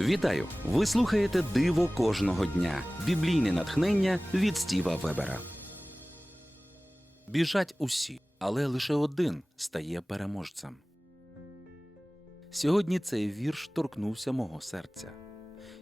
Вітаю! Ви слухаєте Диво кожного дня. Біблійне натхнення від Стіва Вебера. Біжать усі, але лише один стає переможцем. Сьогодні цей вірш торкнувся мого серця.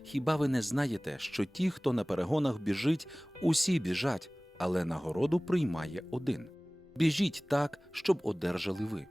Хіба ви не знаєте, що ті, хто на перегонах біжить, усі біжать, але нагороду приймає один. Біжіть так, щоб одержали ви.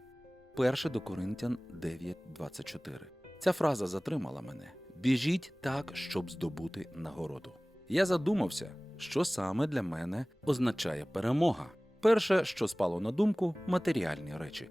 1 до Коринтян 9.24. Ця фраза затримала мене. Біжіть так, щоб здобути нагороду. Я задумався, що саме для мене означає перемога. Перше, що спало на думку, матеріальні речі.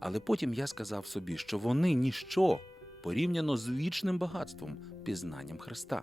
Але потім я сказав собі, що вони ніщо порівняно з вічним багатством, пізнанням Христа.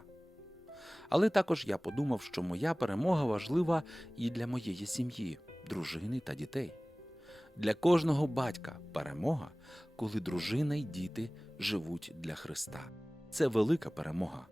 Але також я подумав, що моя перемога важлива і для моєї сім'ї, дружини та дітей. Для кожного батька перемога, коли дружина й діти живуть для Христа. Це велика перемога.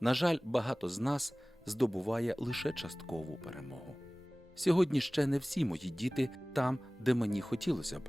На жаль, багато з нас здобуває лише часткову перемогу. Сьогодні ще не всі мої діти там, де мені хотілося б.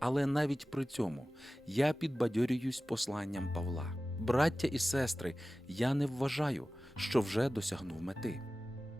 Але навіть при цьому я підбадьорююсь посланням Павла. Браття і сестри, я не вважаю, що вже досягнув мети.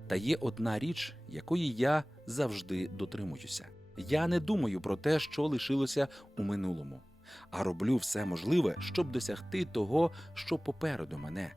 Та є одна річ, якої я завжди дотримуюся. Я не думаю про те, що лишилося у минулому, а роблю все можливе, щоб досягти того, що попереду мене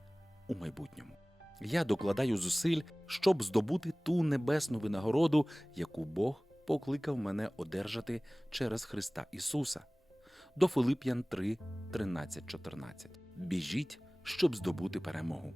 у майбутньому. Я докладаю зусиль, щоб здобути ту небесну винагороду, яку Бог покликав мене одержати через Христа Ісуса. До Филип'ян 3, 13, 14. Біжіть, щоб здобути перемогу.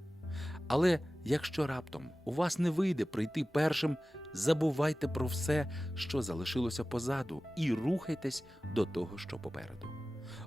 Але якщо раптом у вас не вийде прийти першим, забувайте про все, що залишилося позаду, і рухайтесь до того, що попереду.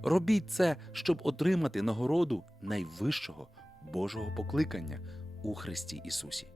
Робіть це, щоб отримати нагороду найвищого Божого покликання у Христі Ісусі.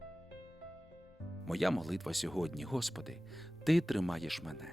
Моя молитва сьогодні, Господи, Ти тримаєш мене.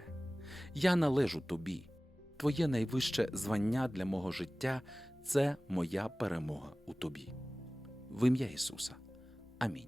Я належу Тобі. Твоє найвище звання для мого життя це моя перемога у Тобі. В ім'я Ісуса. Амінь.